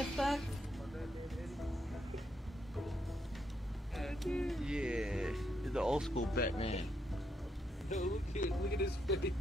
the fuck? Yeah, he's the old school Batman. Yo, look at look at his face.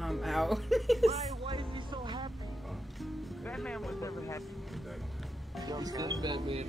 I'm out. why, why is he so happy? Batman was never happy. He's still Batman,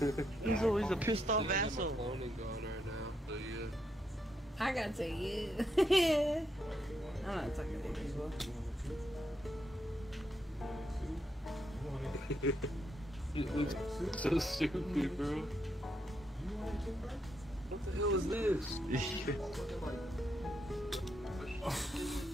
homie. He's always a pissed off He's asshole. alone and right now. So yeah. I got to tell you. I'm not talking to people. Looks so stupid, bro. What the hell is this?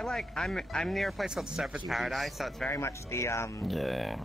I like. I'm I'm near a place called Surfers Paradise, so it's very much the um Yeah.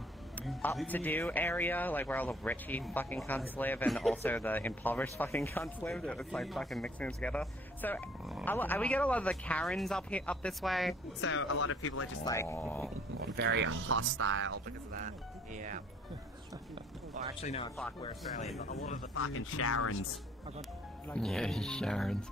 up to do area, like where all the richy fucking cunts live, and also the impoverished fucking cunts live. It's like fucking mixing them together. So lo- we get a lot of the Karens up here, up this way. So a lot of people are just like very hostile because of that. Yeah. Well, actually, no, fuck, we're Australian. A lot of the fucking Sharons. Yeah, Sharon's.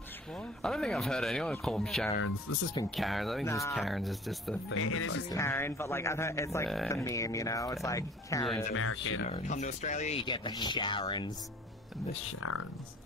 I don't think I've heard anyone call them Sharon's. This has been Karen's. I think just Nah. Karen's is just the thing. It, it is just uh, Karen, but like I've heard, it's like Yeah. the meme, you know? It's like Karen's Yeah, American. Sharons. Come to Australia, you get the Sharons. And the Sharon's.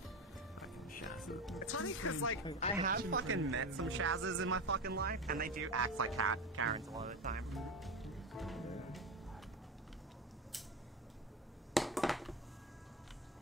It's funny because like I have fucking met some Shazas in my fucking life, and they do act like Ka- Karens a lot of the time.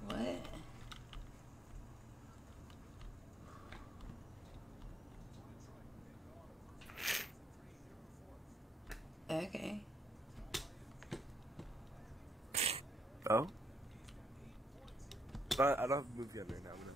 What? Okay. Oh? But I don't have a movie on right now. I'm gonna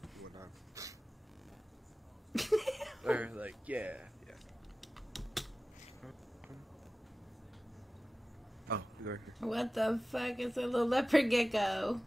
put one on. or like, yeah, yeah. Oh, you go right here. What the fuck is a little leopard gecko?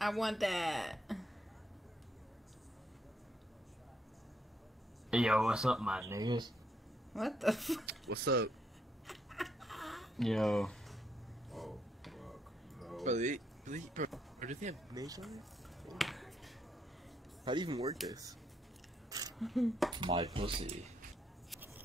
I want that. Yo, what's up, my niggas? What the fuck? What's up? Yo. Bro, they, do they, bro, bro, do they have names on it? How do you even work this? My pussy.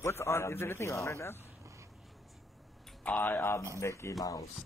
What's on? Is there anything Mickey on right now? I am Mickey Mouse.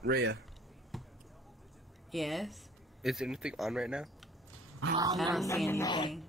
Reya, Yes. is there anything on right now? I don't see anything.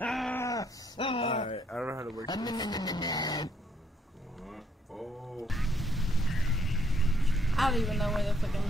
Alright, I don't know how to work this. Oh. I don't even know where the fucking.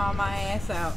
About my ass out.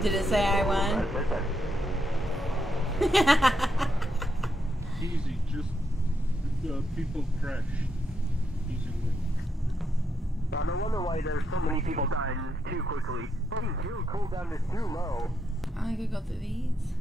Did it say I won? Easy, just uh, people crash. Easy win. Now, no wonder why there's so many people dying too quickly. Please, your cooldown is too low. I could go through these.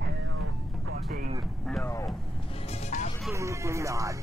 Hell fucking no. Absolutely not.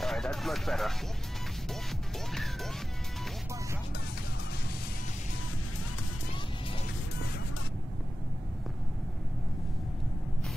Alright, that's much better.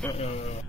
Uh, uh,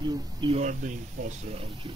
you you are the imposter, aren't you?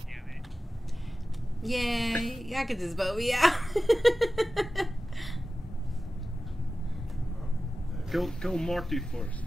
Yay! I could just vote me out. Kill kill Marty first.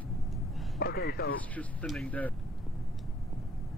Okay, so He's just standing there.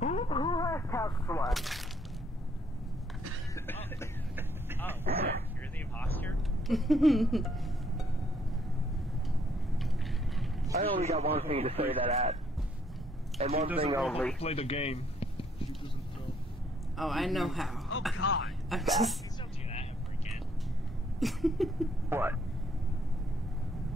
who, who has tasks left? Oh, oh, you're the imposter? I only got one thing to say that at. And one doesn't thing only. play the game. She doesn't know. Oh, I know how. Oh God! I'm just. Please don't do that ever again. What?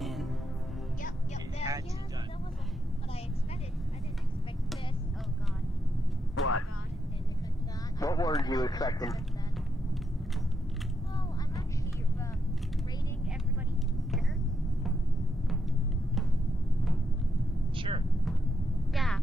Yep, yep, that, Had to yeah, done. that wasn't what I expected. I didn't expect this. Oh god. What? God, didn't expect that. What were you expecting? Well, I'm actually uh, rating everybody dinner. Sure. Yeah.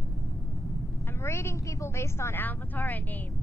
I'm rating people based on avatar and name.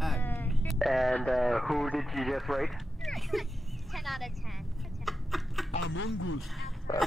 Uh, Uh, And uh, who did you just rate? 10 out of 10. Among Us. Name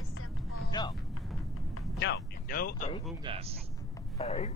is simple. No. No. No Among Us. Hey.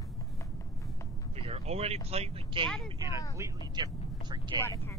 We are already playing the game That is, in a um, completely different 2 game.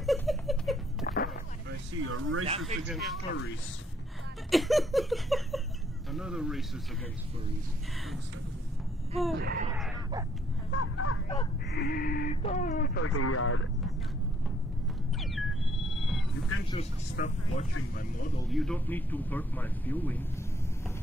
I see you're racist makes me against furries. Another racist against furries. One second. Oh, fucking god. You can just stop watching my model. You don't need to hurt my feelings.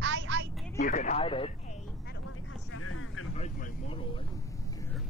I, I didn't You can hide it. Hey, I don't want to cuss Yeah, you can hide my model. I don't care.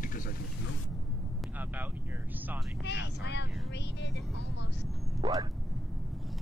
Because I don't know. About your Sonic Hey, avatar. I have rated almost. What?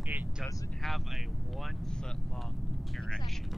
It doesn't have a one foot long erection.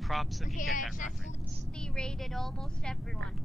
Props if you get I that reference. successfully rated almost everyone.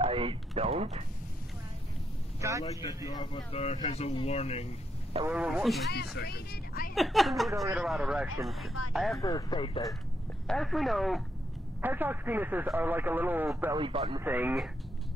I don't. I God like that damn your it. avatar has a warning. Uh, we're- we're- I 20 have seconds. I have. We don't get a lot of erections, I have to state this. As we know, hedgehogs' penises are like a little belly button thing.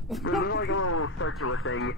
They're like a little circular thing.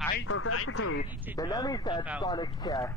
I, So if that's I the don't case, need to then that means that's about, Sonic's chest.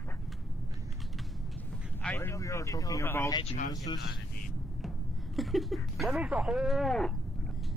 I Why don't we are need to know talking about, about penises? That means the whole,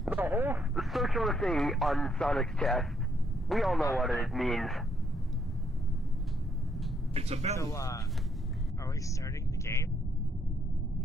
the whole circular thing on Sonic's chest. We all know what it means. It's a belly. So, uh, are we starting the game?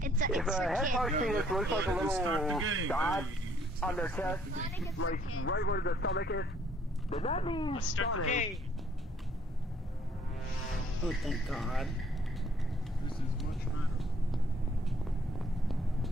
It's a, If it's a for hedgehog kids. penis looks like a Let's start the little game. dot Hey, on their chest, Sonic is for like kids. right where the stomach is, then that means Let's start the game. oh, thank God. This is much better.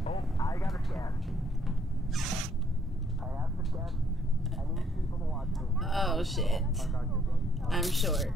Oh, I got a scan. I have to scan. I need people to watch me. Oh shit. I'm short.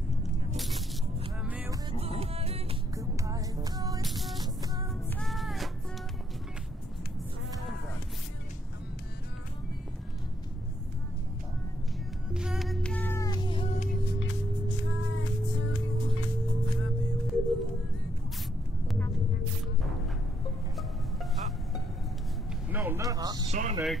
Sonic.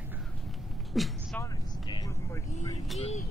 Sonic's game. With my favorite.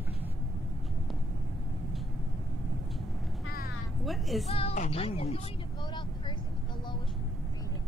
Ah, What is? well, I'm just going to vote out the person with the lowest rating.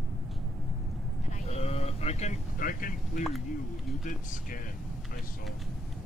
I Uh, I can I can clear you. You did scan. I saw.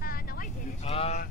Uh, no, I didn't. Uh,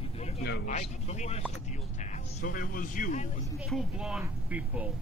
You did. No, it I wasn't. completed the dual task. So it was you, was two blonde people.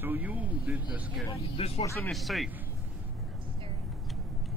So you did the scan. This person is safe.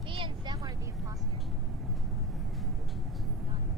Me and Zem are the imposters.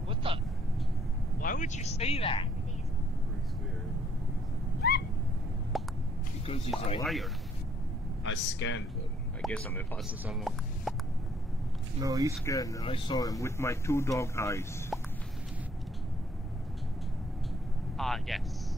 What the? Why would you say that? Because he's a liar. I scanned, him. I guess I'm imposter someone. No, he scanned. I saw him with my two dog eyes. Ah, yes.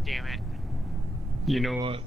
Damn it. You know what?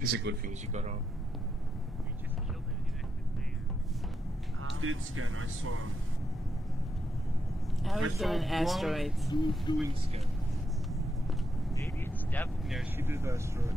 It's a good thing she got off. We just killed an innocent man. Um, Did scan. I saw him. I was saw doing blonde asteroids. dude doing scan. maybe it's Devil. Yeah, she did asteroid.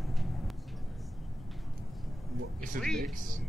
Is it Please. Nix?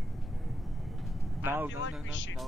I feel like we should.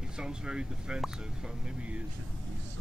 He sounds very defensive. Uh, maybe he is. He's so...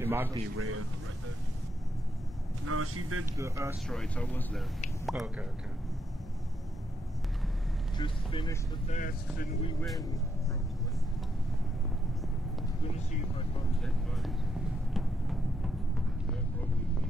It might be red. Right. No, she did the asteroids. I was there. Okay, okay. Just finish the tasks and we win. Probably. I'm gonna see if I found dead bodies. Yeah, probably will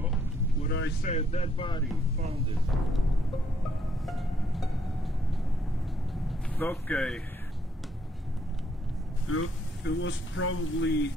not do oh, I said, dead body. Found it. Okay. It, it was probably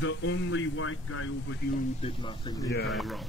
the only white guy over here who did nothing the Yeah. entire round.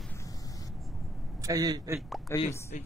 Hey, hey, hey, hey, Yes. hey.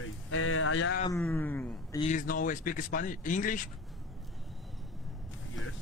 Hey. Eh, I am. You know speak Spanish, English. Yes.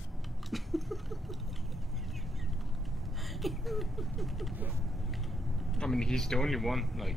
I mean, he's the only one. Like,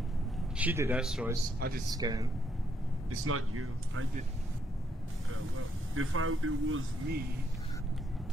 she did asteroids. I did scan. It's not you. I did. Uh, well, if I, it was me,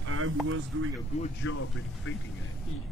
I was doing a good job in faking it.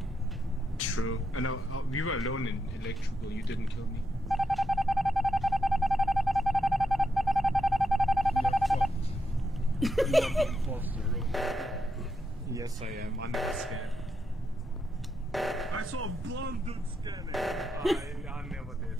True. And uh, uh, we were alone in electrical. You didn't kill me. Yes, I am. I'm not scan. I saw a blonde dude scanning. I, I never did.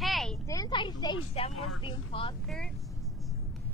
Hey, didn't I say Sam was the imposter?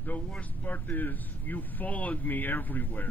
The worst part is you followed me everywhere.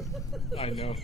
I know.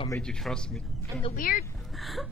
I made you trust me. And the weird,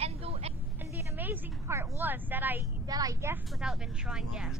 and the and the amazing part was that I that I guessed without even trying guess.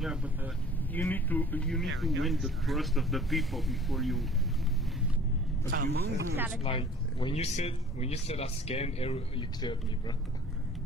yeah, but uh, you need to you need to win the trust of the people before you. abuse. Like when you said when you said I scanned, arrow, you cleared me, bro.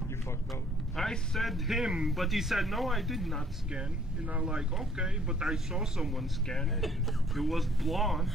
You fucked up. I said him, but he said no, I did not scan. And I'm like, okay, but I saw someone scan. It It was blonde.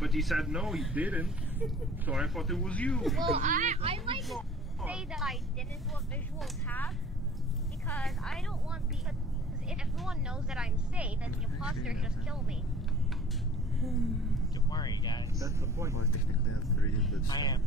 But he said no, he didn't. So I thought it was you. Well, I I like to say that I didn't do a visual tap because I don't want because if everyone knows that I'm safe, then the imposter just kill me. Don't worry, guys. That's the point. Well, technically I have three, but I am.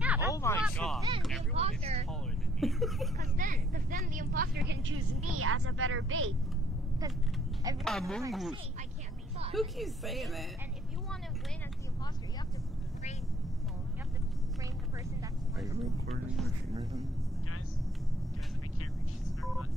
Yeah, that's Oh my not, 'cause god. Then the Everyone is taller than me. because then, because then the imposter can choose me as a better bait. Because everyone knows I'm I can't be fucked. Who keeps saying that? And if you want to win as the imposter, you have to frame, well, you have to frame the person that's. Are you recording or streaming? Guys, guys, I can't reach the start button.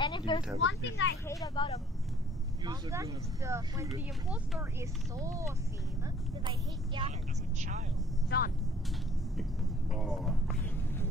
And if You there's one thing I hate about a Among Us, it's the when the imposter is so safe. Because I hate gammon. As a child. Done. Oh.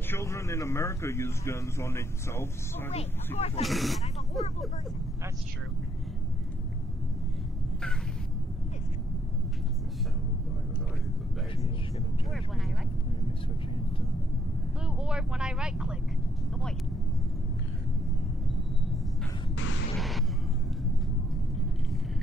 Children in America use guns on themselves. Oh wait, of course I problem. do that. I'm a horrible person. That's true. Orb when I right. Blue orb when I right click. Oh boy.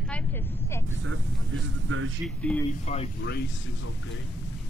Time to sit. Is that is the GTA 5 race is okay?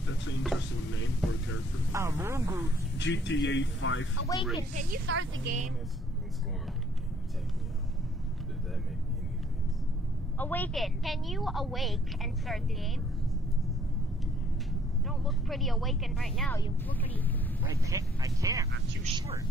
That's an interesting name for a character. Ah, Among GTA 5 Awaken, race. can you start the game? Awaken, can you awake and start the game? You don't look pretty awakened right now. You look pretty. I can't. I can't. I'm too short.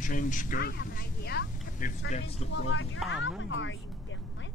Change I have an idea. If Turn that's the into a problem. larger ah, avatar, you dimwit.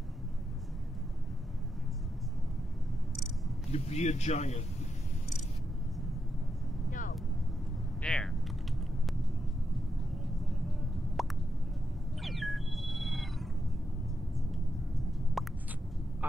You be a giant. No. There.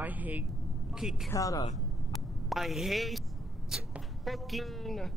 I hate Kikata. I hate fucking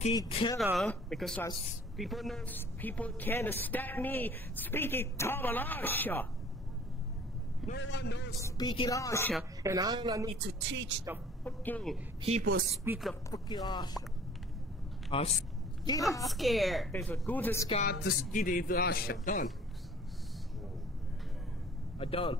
Kikata because I people know people can't stab me speaking Tamalasha. No one knows speaking Asha, and I I need to teach the fucking people speak the fucking Asha. I'm scared. It's a good Scott to skitty Asha. Done. I done.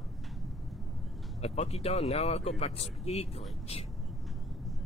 I fucking done. Now I go back to English.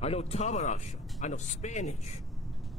I know Tamarasha. I know Spanish.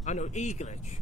I know English.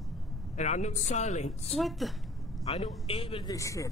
And I know silence. What the? I know every this shit.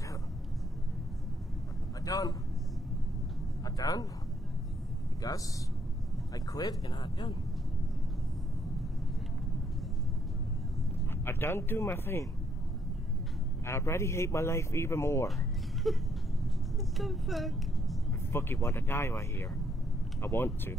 I done. I done. Because I quit and I done. I done do my thing. I already hate my life even more. What the fuck? I fucking want to die right here. I want to.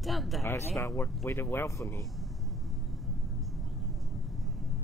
Don't die. That's not work waited well for me.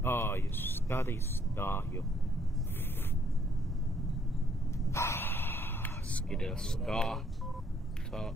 Oh, you Scotty star, you. Skidder scar. Top.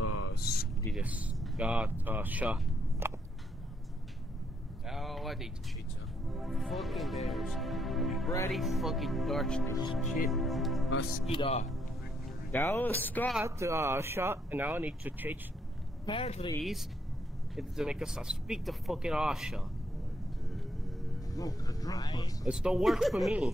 Oh, skidder scar, uh, Tasha. Oh, I need to cheat some. Fucking bears. Ready fucking touch this shit. Uh, skidder. Now, Scott, uh, shot, and now I need to change. Apparently, it's to make us speak the fucking Asha. Look, a drunk person. It's don't work for me.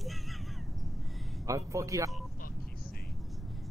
I fucking.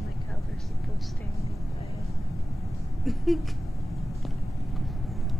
Like how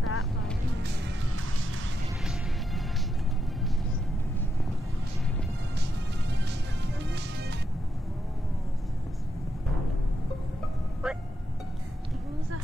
that?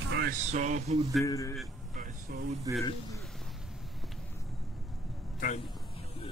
Who's saw who did it. I saw who did it. And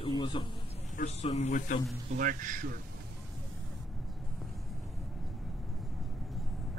it was a person with a black shirt.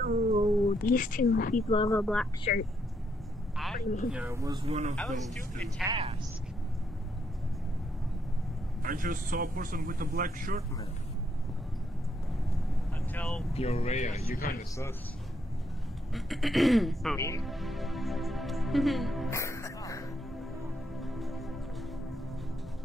Oh, these two people have a black shirt. I, Yeah, it was one of I was those doing two. a task. I just saw a person with a black shirt, man. Until Yo, Reya, you kinda sus. me.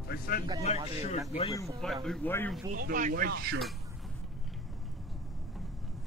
I said black shirt. Why you why, why you vote the white shirt?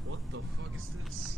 What the fuck is this?